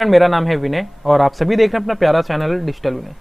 मेरा नाम है विनय और आप सभी देख रहे हैं अपना प्यारा चैनल डिजिटल विनय।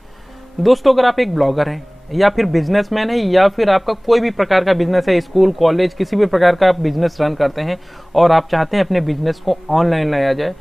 दोस्तों, अगर आप एक ब्लॉगर हैं या फिर बिजनेसमैन है या फिर आपका कोई भी प्रकार का बिज़नेस है, स्कूल, कॉलेज, किसी भी प्रकार का आप बिज़नेस रन करते हैं और आप चाहते हैं अपने बिज़नेस को ऑनलाइन लाया जाए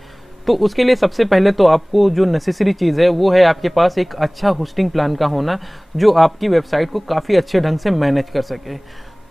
तो उसके लिए सबसे पहले तो आपको जो नेसेसरी चीज़ है, वो है आपके पास एक अच्छा होस्टिंग प्लान का होना, जो आपकी वेबसाइट को काफ़ी अच्छे ढंग से मैनेज कर सके।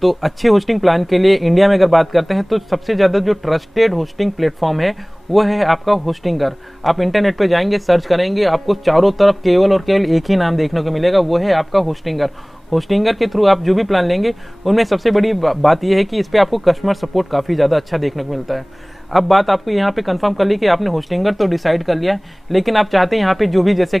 तो अच्छे होस्टिंग प्लान के लिए इंडिया में अगर बात करते हैं तो सबसे ज़्यादा जो ट्रस्टेड होस्टिंग प्लेटफॉर्म है, वो है आपका होस्टिंगर आप इंटरनेट पे जाएँगे सर्च करेंगे, आपको चारों तरफ़ केवल और केवल एक ही नाम देखने को मिलेगा, वो है आपका होस्टिंगर होस्टिंगर के थ्रू आप जो भी प्लान लेंगे, उनमें सबसे बड़ी बात यह है कि इस पर आपको कस्टमर सपोर्ट काफ़ी ज़्यादा अच्छा देखने को मिलता है। अब बात आपको यहाँ पे कंफर्म कर ली कि आपने होस्टिंगर तो डिसाइड कर लिया है, लेकिन आप चाहते हैं यहाँ पे जो भी, जैसे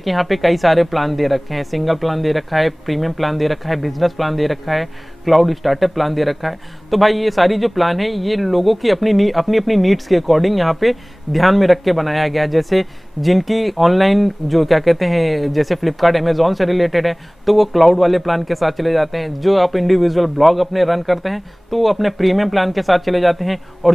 कि यहाँ पे कई सारे प्लान दे रखे हैं सिंगल प्लान दे रखा है प्रीमियम प्लान दे रखा है बिज़नेस प्लान दे रखा है क्लाउड स्टार्टअप प्लान दे रखा है। तो भाई ये सारी जो प्लान है, ये लोगों की अपनी अपनी अपनी नीड्स के अकॉर्डिंग यहाँ पे ध्यान में रख के बनाया गया जैसे जिनकी ऑनलाइन जो क्या कहते हैं, जैसे फ्लिपकार्ट अमेजोन से रिलेटेड है तो वो क्लाउड वाले प्लान के साथ चले जाते हैं। जो आप इंडिविजुअल ब्लॉग अपने रन करते हैं तो वो अपने प्रीमियम प्लान के साथ चले जाते हैं। और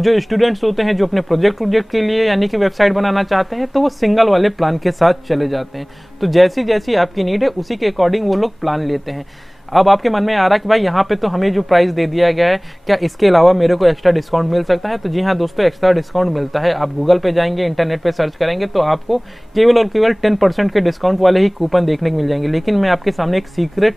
जो स्टूडेंट्स होते हैं, जो अपने प्रोजेक्ट प्रोजेक्ट के लिए यानी कि वेबसाइट बनाना चाहते हैं तो वो सिंगल वाले प्लान के साथ चले जाते हैं। तो जैसी जैसी आपकी नीड है, उसी के अकॉर्डिंग वो लोग प्लान लेते हैं। अब आपके मन में आ रहा है कि भाई यहाँ पे तो हमें जो प्राइस दे दिया गया है, क्या इसके अलावा मेरे को एक्स्ट्रा डिस्काउंट मिल सकता है? तो जी हाँ दोस्तों एक्स्ट्रा डिस्काउंट मिलता है। आप गूगल पे जाएँगे इंटरनेट पे सर्च करेंगे तो आपको केवल और केवल टेन परसेंट के डिस्काउंट वाले ही कूपन देखने को मिल जाएँगे। लेकिन मैं आपके सामने एक सीक्रेट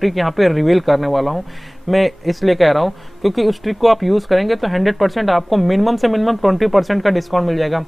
ट्रिक यहाँ पे रिवील करने वाला हूँ। मैं इसलिए कह रहा हूँ, क्योंकि उस ट्रिक को आप यूज़ करेंगे तो हंड्रेड आपको मिनिमम से मिनिमम ट्वेंटी का डिस्काउंट मिल जाएगा।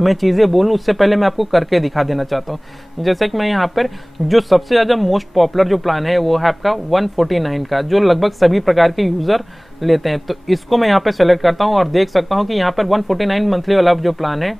मैं चीज़ें बोलूँ, उससे पहले मैं आपको करके दिखा देना चाहता हूँ। जैसे कि मैं यहाँ पर जो सबसे ज़्यादा मोस्ट पॉपुलर जो प्लान है, वो है आपका 149 का, जो लगभग सभी प्रकार के यूज़र लेते हैं। तो इसको मैं यहाँ पर सेलेक्ट करता हूँ और देख सकता हूँ कि यहाँ पर 149 मंथली वाला जो प्लान है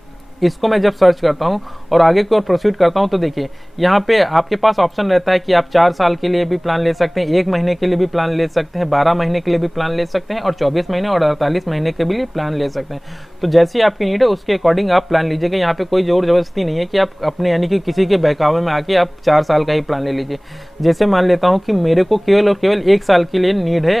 इसको मैं जब सर्च करता हूँ और आगे की ओर प्रोसीड करता हूँ तो देखिए, यहाँ पे आपके पास ऑप्शन रहता है कि आप चार साल के लिए भी प्लान ले सकते हैं, एक महीने के लिए भी प्लान ले सकते हैं, बारह महीने के लिए भी प्लान ले सकते हैं और चौबीस महीने और अड़तालीस महीने के भी प्लान ले सकते हैं। तो जैसी आपकी नीड है, उसके अकॉर्डिंग आप प्लान लीजिएगा। यहाँ पे कोई ज़ोर ज़बरदस्ती नहीं है कि आप अपने, यानी कि किसी के बहकावे में आके आप चार साल का ही प्लान ले लीजिए। जैसे मान लेता हूँ कि मेरे को केवल और केवल एक साल के लिए नीड है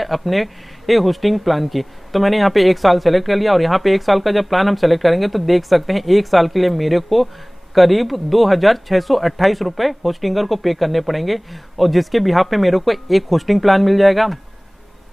अपने ये होस्टिंग प्लान की। तो मैंने यहाँ पे एक साल सेलेक्ट कर लिया और यहाँ पे एक साल का जब प्लान हम सेलेक्ट करेंगे तो देख सकते हैं एक साल के लिए मेरे को करीब दो हज़ार छः सौ अट्ठाईस रुपये होस्टिंगर को पे करने पड़ेंगे और जिसके बिहार पे मेरे को एक होस्टिंग प्लान मिल जाएगा।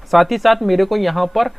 साथ ही साथ मेरे को यहाँ पर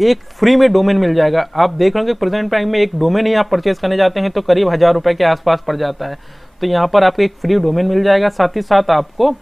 एक फ्री में डोमेन मिल जाएगा। आप देख रहे हो कि प्रेजेंट टाइम में एक डोमेन ही आप परचेज करने जाते हैं तो करीब हज़ार रुपए के आसपास पड़ जाता है। तो यहाँ पर आपको एक फ्री डोमेन मिल जाएगा। साथ ही साथ आपको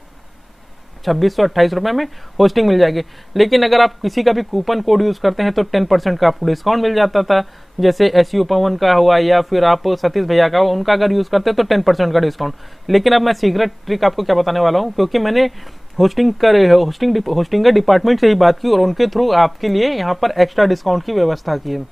छब्बीस सौ अट्ठाईस रुपए में होस्टिंग मिल जाएगी। लेकिन अगर आप किसी का भी कूपन कोड यूज़ करते हैं तो टेन परसेंट का आपको डिस्काउंट मिल जाता था। जैसे एस यू पवन का हुआ या फिर आप सतीश भैया का हुआ, उनका अगर यूज़ करते हैं तो टेन परसेंट का डिस्काउंट लेकिन अब मैं सीक्रेट ट्रिक आपको क्या बताने वाला हूँ, क्योंकि मैंने होस्टिंग कर होस्टिंग होस्टिंग डिपार्टमेंट से ही बात की और उनके थ्रू आपके लिए यहाँ पर एक्स्ट्रा डिस्काउंट की व्यवस्था की है।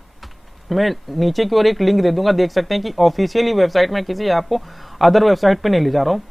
मैं नीचे की ओर एक लिंक दे दूँगा, देख सकते हैं कि ऑफिशियली वेबसाइट में किसी आपको अदर वेबसाइट पे नहीं ले जा रहा हूँ।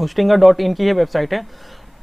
होस्टिंगर डॉट इन की ये वेबसाइट है।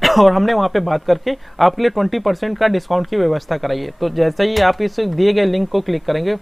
और हमने वहाँ पे बात करके आपके लिए ट्वेंटी परसेंट का डिस्काउंट की व्यवस्था कराई है। तो जैसे ही आप इस दिए गए लिंक को क्लिक करेंगे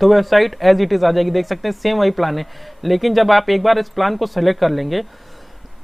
तो वेबसाइट एज इट इज़ आ जाएगी। देख सकते हैं सेम वही प्लान है। लेकिन जब आप एक बार इस प्लान को सेलेक्ट कर लेंगे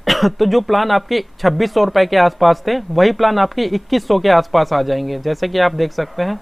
तो जो प्लान आपके छब्बीस सौ रुपए के आसपास थे, वही प्लान आपके इक्कीस सौ के आसपास आ जाएँगे। जैसे कि आप देख सकते हैं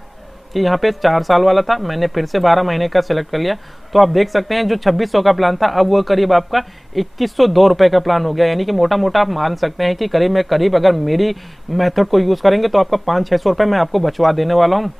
कि यहाँ पे चार साल वाला था, मैंने फिर से बारह महीने का सिलेक्ट कर लिया। तो आप देख सकते हैं, जो छब्बीस सौ का प्लान था, अब वो करीब आपका इक्कीस रुपए का प्लान हो गया। यानी कि मोटा मोटा आप मान सकते हैं कि करीब में करीब अगर मेरी मेथड को यूज़ करेंगे तो आपका पाँच छः सौ रुपये मैं आपको बचवा देने वाला हूँ।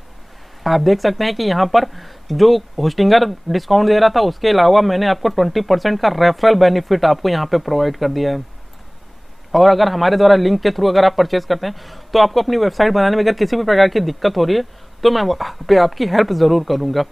आप देख सकते हैं कि यहाँ पर जो होस्टिंगर डिस्काउंट दे रहा था, उसके अलावा मैंने आपको ट्वेंटी परसेंट का रेफरल बेनिफिट आपको यहाँ पे प्रोवाइड कर दिया है। और अगर हमारे द्वारा लिंक के थ्रू अगर आप परचेज करते हैं तो आपको अपनी वेबसाइट बनाने में अगर किसी भी प्रकार की दिक्कत हो रही है तो मैं वहाँ पे आपकी हेल्प ज़रूर करूँगा।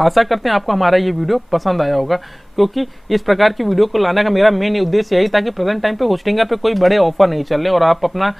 आशा करते हैं आपको हमारा ये वीडियो पसंद आया होगा, क्योंकि इस प्रकार की वीडियो को लाने का मेरा मेन उद्देश्य यही था कि प्रेजेंट टाइम पे होस्टिंगर पे कोई बड़े ऑफ़र नहीं चल रहे और आप अपना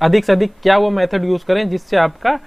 अधिक से अधिक क्या वो मेथड यूज़ करें जिससे आपका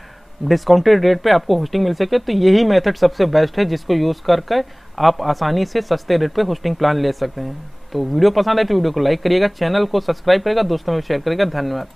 डिस्काउंटेड रेट पे आपको होस्टिंग मिल सके तो यही मेथड सबसे बेस्ट है जिसको यूज़ करके आप आसानी से सस्ते रेट पे होस्टिंग प्लान ले सकते हैं। तो वीडियो पसंद आए तो वीडियो को लाइक करिएगा चैनल को सब्सक्राइब करेगा दोस्तों में शेयर करेगा धन्यवाद।